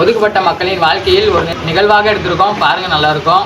ஒதுக்கப்பட்ட மக்களின் வாழ்க்கையில் ஒரு நிகழ்வாக எடுத்திருக்கோம். பாருங்க நல்லா இருக்கும்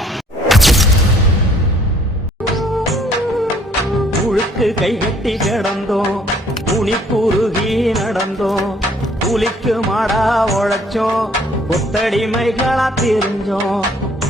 உழுக்கு கைகட்டி கிடந்தோம். துணி குறுகி நடந்தோம். புலிக்கு மாடா உழைச்சோம். கொத்தடிமைகளா தெரிஞ்சோம்.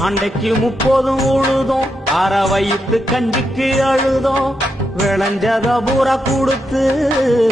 அண்டைக்கு முப்பதும் உழுதோம். அற வயிற்று கஞ்சிக்கு அழுதோம். விளைஞ்சத பூரா கொடுத்து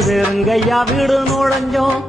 வெறுங்கையா வீடு நுழைஞ்சோம்.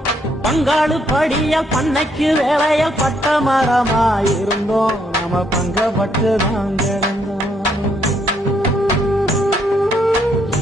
பங்காளு படியால் பண்ணைக்கு வேலையால் பட்ட மரமா இருந்தோம். நம்ம பங்கப்பட்டு தான் கிடந்தோம்.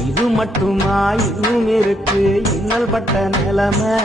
இது மட்டுமா? இன்னும் இருக்கு. இன்னல் பட்ட நிலைமை.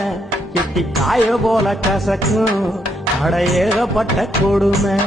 கெட்டி காய போல கசக்கும். அடையேகப்பட்ட கொடுமை.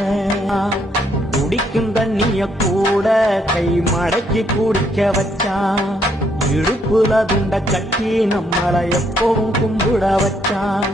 குடிக்கும் தண்ணிய கூட கை மடக்கி குடிக்க வச்சான். இடுப்புல துண்ட கட்டி நம்மள எப்பவும் கும்பிட வச்சான்.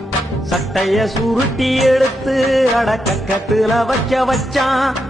சட்டைய சுருட்டி எடுத்து அட கக்கத்துல வச்ச வச்சான்.